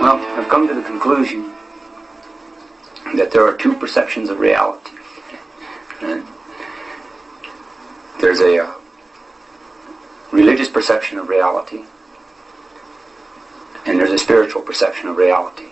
Well, I've come to the conclusion that there are two perceptions of reality. And there's a uh, religious perception of reality, and there's a spiritual perception of reality.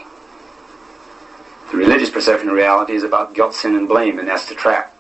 The religious perception of reality is about guilt, sin, and blame, and that's the trap.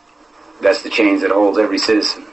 That's the chains that holds every citizen.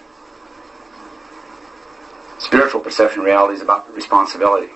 Spiritual perception of reality is about responsibility.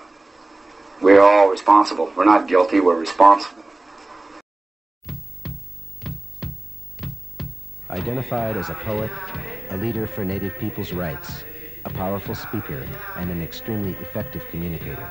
We're all responsible. We're not guilty, we're responsible. Identified as a poet, a leader for Native people's rights, a powerful speaker, and an extremely effective communicator,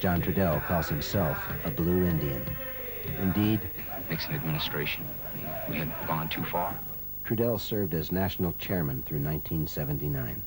John Trudell calls himself a blue Indian. Indeed, Nixon administration, we had gone too far. Trudell served as national chairman through 1979.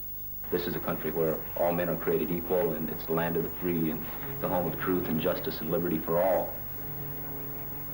This is a country where all men are created equal, and it's the land of the free, and the home of truth and justice and liberty for all.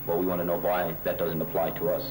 Well, we want to know why that doesn't apply to us.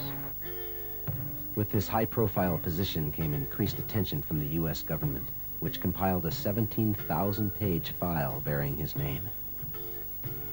With this high-profile position came increased attention from the U.S. government, which compiled a 17,000-page file bearing his name.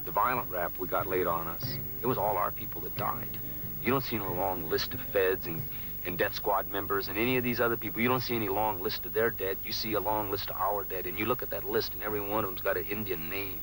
The violent rap we got laid on us, it was all our people that died. You don't see no long list of feds and, and death squad members and any of these other people. You don't see any long list of their dead. You see a long list of our dead, and you look at that list, and every one of them's got an Indian name,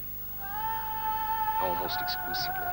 almost exclusively.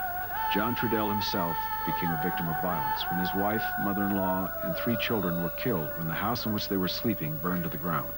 John Trudell himself became a victim of violence when his wife, mother-in-law, and three children were killed when the house in which they were sleeping burned to the ground.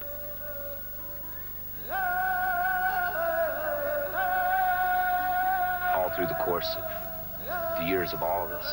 All through the course of the years of all of this,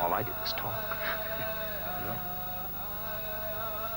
all I did was talk.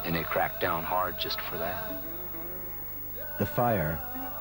And they cracked down hard just for that. The fire,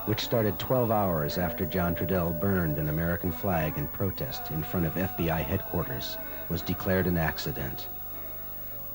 which started 12 hours after John Trudell burned an American flag in protest in front of FBI headquarters, was declared an accident.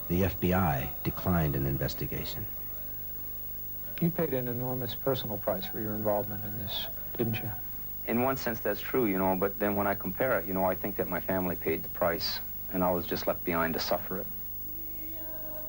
The FBI declined an investigation. You paid an enormous personal price for your involvement in this, didn't you? In one sense, that's true, you know, but then when I compare it, you know, I think that my family paid the price, and I was just left behind to suffer it.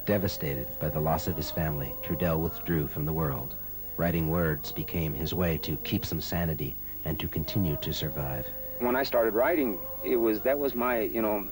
Devastated by the loss of his family, Trudell withdrew from the world. Writing words became his way to keep some sanity and to continue to survive. When I started writing, it was, that was my, you know,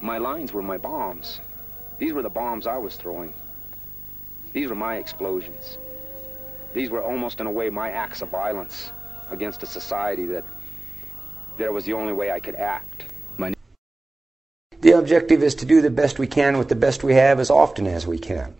my lines were my bombs. These were the bombs I was throwing. These were my explosions. These were almost in a way my acts of violence against a society that that was the only way I could act. The objective is to do the best we can with the best we have as often as we can.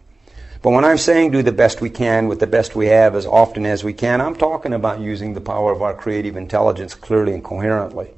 But when I'm saying do the best we can with the best we have as often as we can, I'm talking about using the power of our creative intelligence clearly and coherently.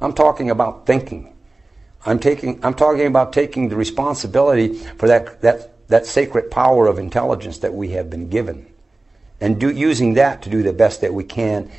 I'm talking about thinking. I'm taking I'm talking about taking the responsibility for that that that sacred power of intelligence that we have been given and do, using that to do the best that we can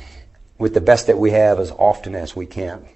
with the best that we have as often as we can.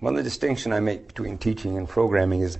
One of the distinction I make between teaching and programming is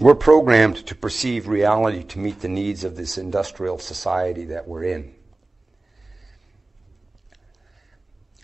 we're programmed to perceive reality to meet the needs of this industrial society that we're in.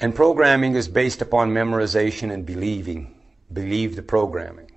And programming is based upon memorization and believing. Believe the programming.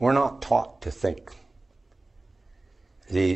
We're not taught to think.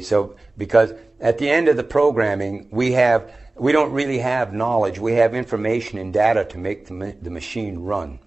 So because at the end of the programming, we have we don't really have knowledge. We have information and data to make the, ma- the machine run.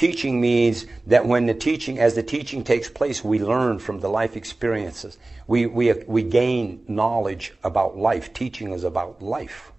Teaching means that when the teaching, as the teaching takes place, we learn from the life experiences. We, we, we gain knowledge about life. Teaching is about life.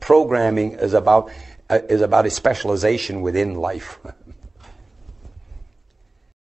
Programming is about, uh, is about a specialization within life.